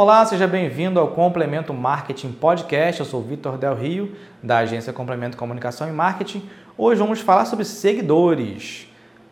Olá, seja bem-vindo ao Complemento Marketing Podcast. Eu sou Vitor Del Rio, da agência Complemento Comunicação e Marketing. Hoje vamos falar sobre seguidores.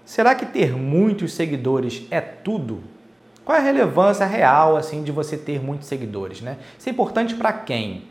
Será que ter muitos seguidores é tudo? Qual é a relevância real assim de você ter muitos seguidores, né? Isso é importante para quem?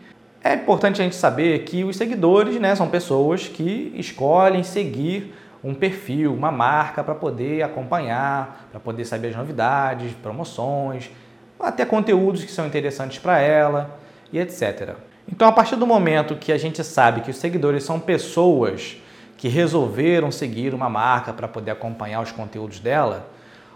É importante a gente saber que os seguidores, né, são pessoas que escolhem seguir um perfil, uma marca para poder acompanhar, para poder saber as novidades, promoções, até conteúdos que são interessantes para ela e etc. Então, a partir do momento que a gente sabe que os seguidores são pessoas que resolveram seguir uma marca para poder acompanhar os conteúdos dela,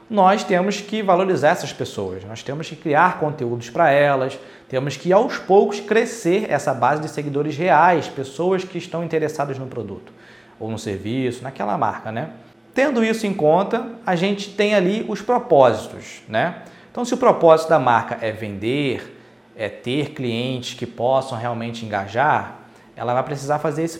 nós temos que valorizar essas pessoas, nós temos que criar conteúdos para elas, temos que aos poucos crescer essa base de seguidores reais, pessoas que estão interessadas no produto ou no serviço, naquela marca, né? Tendo isso em conta, a gente tem ali os propósitos, né? Então, se o propósito da marca é vender, é ter clientes que possam realmente engajar, ela vai precisar fazer esse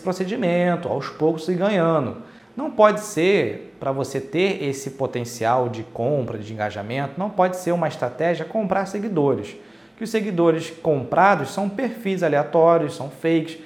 procedimento, aos poucos e ganhando. Não pode ser, para você ter esse potencial de compra, de engajamento, não pode ser uma estratégia comprar seguidores. Que os seguidores comprados são perfis aleatórios, são fakes,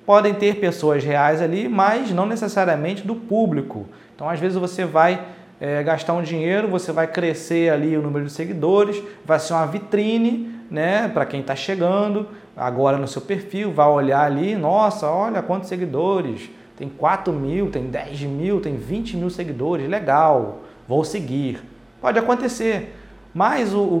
podem ter pessoas reais ali, mas não necessariamente do público. Então, às vezes, você vai é, gastar um dinheiro, você vai crescer ali o número de seguidores, vai ser uma vitrine né, para quem está chegando agora no seu perfil, vai olhar ali, nossa, olha quantos seguidores, tem 4 mil, tem 10 mil, tem 20 mil seguidores, legal, vou seguir. Pode acontecer, mas o, o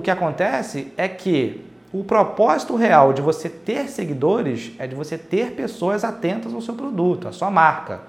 que acontece é que o propósito real de você ter seguidores é de você ter pessoas atentas ao seu produto, à sua marca.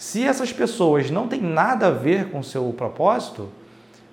Se essas pessoas não têm nada a ver com o seu propósito,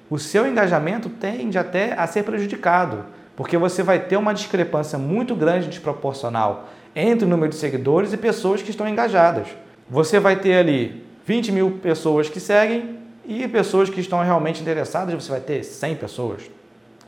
o seu engajamento tende até a ser prejudicado, porque você vai ter uma discrepância muito grande desproporcional entre o número de seguidores e pessoas que estão engajadas. Você vai ter ali 20 mil pessoas que seguem e pessoas que estão realmente interessadas, você vai ter 100 pessoas.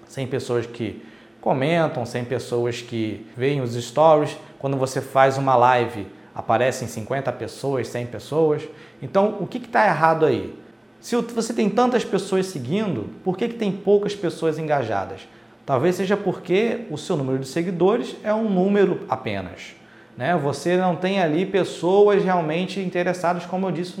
100 pessoas que comentam, 100 pessoas que veem os stories. Quando você faz uma live, aparecem 50 pessoas, 100 pessoas. Então, o que está errado aí? Se você tem tantas pessoas seguindo, por que, que tem poucas pessoas engajadas? Talvez seja porque o seu número de seguidores é um número apenas. Né? Você não tem ali pessoas realmente interessadas, como eu disse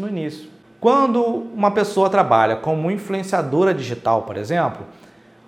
no início. Quando uma pessoa trabalha como influenciadora digital, por exemplo,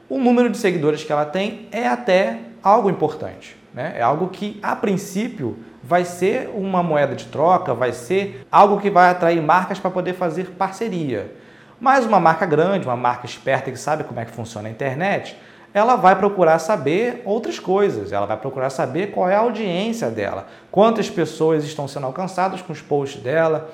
o número de seguidores que ela tem é até algo importante. Né? É algo que, a princípio, vai ser uma moeda de troca, vai ser algo que vai atrair marcas para poder fazer parceria. Mas uma marca grande, uma marca esperta que sabe como é que funciona a internet, ela vai procurar saber outras coisas, ela vai procurar saber qual é a audiência dela, quantas pessoas estão sendo alcançadas com os posts dela,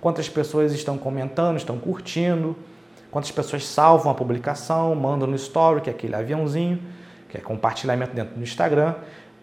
quantas pessoas estão comentando, estão curtindo, quantas pessoas salvam a publicação, mandam no story, que é aquele aviãozinho, que é compartilhamento dentro do Instagram.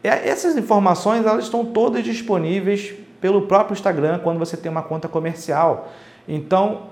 Essas informações elas estão todas disponíveis pelo próprio Instagram quando você tem uma conta comercial. Então,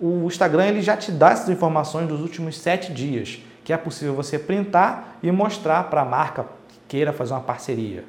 o Instagram ele já te dá essas informações dos últimos sete dias, que é possível você printar e mostrar para a marca que queira fazer uma parceria.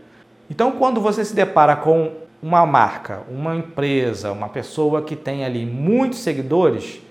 Então, quando você se depara com uma marca, uma empresa, uma pessoa que tem ali muitos seguidores,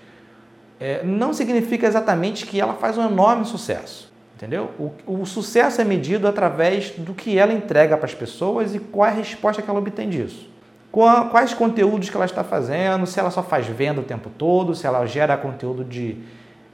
é, não significa exatamente que ela faz um enorme sucesso. Entendeu? O, o sucesso é medido através do que ela entrega para as pessoas e qual é a resposta que ela obtém disso. Quais conteúdos que ela está fazendo, se ela só faz venda o tempo todo, se ela gera conteúdo de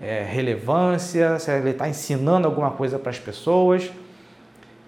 é, relevância, se ela está ensinando alguma coisa para as pessoas.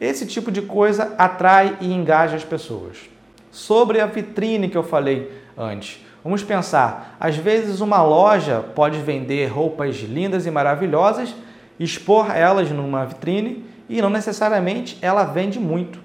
Esse tipo de coisa atrai e engaja as pessoas. Sobre a vitrine que eu falei antes, vamos pensar: às vezes uma loja pode vender roupas lindas e maravilhosas expor elas numa vitrine e não necessariamente ela vende muito.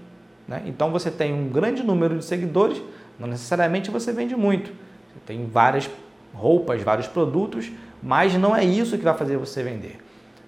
Né? Então você tem um grande número de seguidores, não necessariamente você vende muito. Você tem várias roupas, vários produtos, mas não é isso que vai fazer você vender.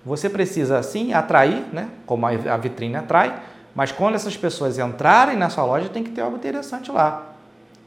Você precisa sim atrair, né? como a vitrine atrai, mas quando essas pessoas entrarem na sua loja tem que ter algo interessante lá.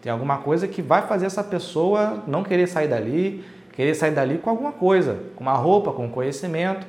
Tem alguma coisa que vai fazer essa pessoa não querer sair dali, querer sair dali com alguma coisa, com uma roupa, com conhecimento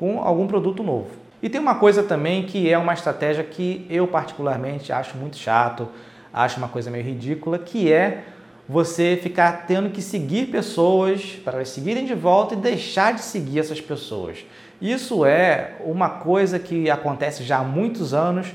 com algum produto novo. E tem uma coisa também que é uma estratégia que eu particularmente acho muito chato, acho uma coisa meio ridícula, que é você ficar tendo que seguir pessoas para elas seguirem de volta e deixar de seguir essas pessoas. Isso é uma coisa que acontece já há muitos anos,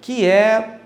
que é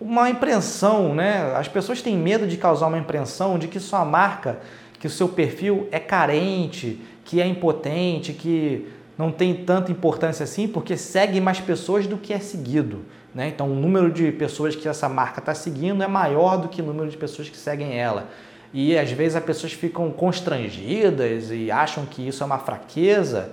uma impressão, né? As pessoas têm medo de causar uma impressão de que sua marca, que o seu perfil é carente, que é impotente, que não tem tanta importância assim, porque segue mais pessoas do que é seguido. Né? Então, o número de pessoas que essa marca está seguindo é maior do que o número de pessoas que seguem ela. E às vezes as pessoas ficam constrangidas e acham que isso é uma fraqueza,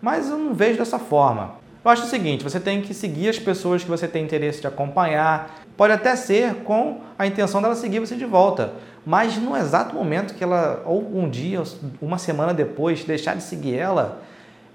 mas eu não vejo dessa forma. Eu acho o seguinte: você tem que seguir as pessoas que você tem interesse de acompanhar. Pode até ser com a intenção dela seguir você de volta, mas no exato momento que ela, ou um dia, uma semana depois, deixar de seguir ela,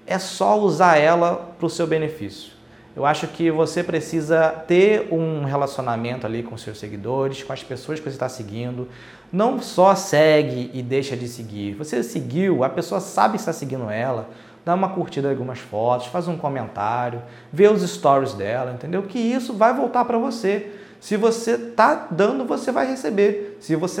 é só usar ela para o seu benefício. Eu acho que você precisa ter um relacionamento ali com seus seguidores, com as pessoas que você está seguindo. Não só segue e deixa de seguir. Você seguiu, a pessoa sabe que está seguindo ela, dá uma curtida em algumas fotos, faz um comentário, vê os stories dela, entendeu? Que isso vai voltar para você. Se você está dando, você vai receber. Se você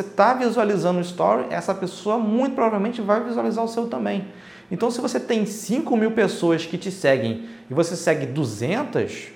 está visualizando o story, essa pessoa muito provavelmente vai visualizar o seu também. Então, se você tem 5 mil pessoas que te seguem e você segue 200,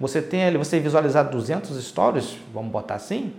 você tem ali, você visualizar 200 stories, vamos botar assim,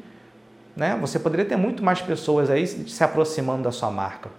né? Você poderia ter muito mais pessoas aí se aproximando da sua marca.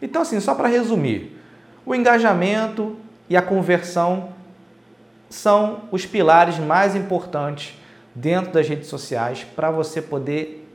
Então, assim, só para resumir, o engajamento e a conversão são os pilares mais importantes dentro das redes sociais para você poder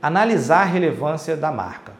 analisar a relevância da marca.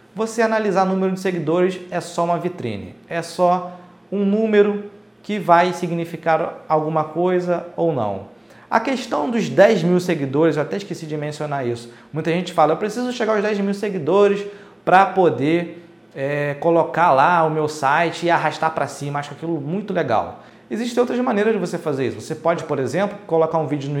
Você analisar o número de seguidores é só uma vitrine, é só um número que vai significar alguma coisa ou não. A questão dos 10 mil seguidores, eu até esqueci de mencionar isso. Muita gente fala, eu preciso chegar aos 10 mil seguidores para poder é, colocar lá o meu site e arrastar para cima. Acho aquilo muito legal. Existem outras maneiras de você fazer isso. Você pode, por exemplo, colocar um vídeo no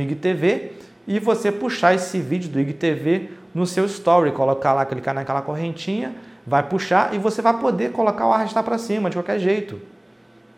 IGTV e você puxar esse vídeo do IGTV no seu story, colocar lá, clicar naquela correntinha, vai puxar e você vai poder colocar o arrastar para cima de qualquer jeito.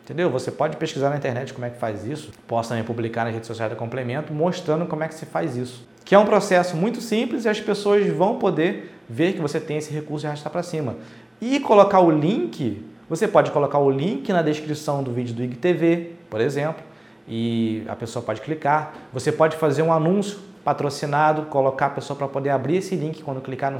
Entendeu? Você pode pesquisar na internet como é que faz isso. Posso também publicar nas redes sociais da Complemento mostrando como é que se faz isso. Que é um processo muito simples e as pessoas vão poder ver que você tem esse recurso de arrastar para cima. E colocar o link, você pode colocar o link na descrição do vídeo do IGTV, por exemplo, e a pessoa pode clicar. Você pode fazer um anúncio patrocinado, colocar a pessoa para poder abrir esse link quando clicar no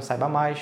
Saiba Mais,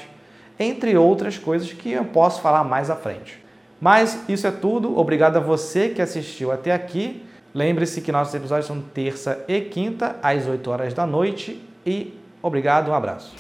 entre outras coisas que eu posso falar mais à frente. Mas isso é tudo. Obrigado a você que assistiu até aqui. Lembre-se que nossos episódios são terça e quinta, às 8 horas da noite. E obrigado, um abraço.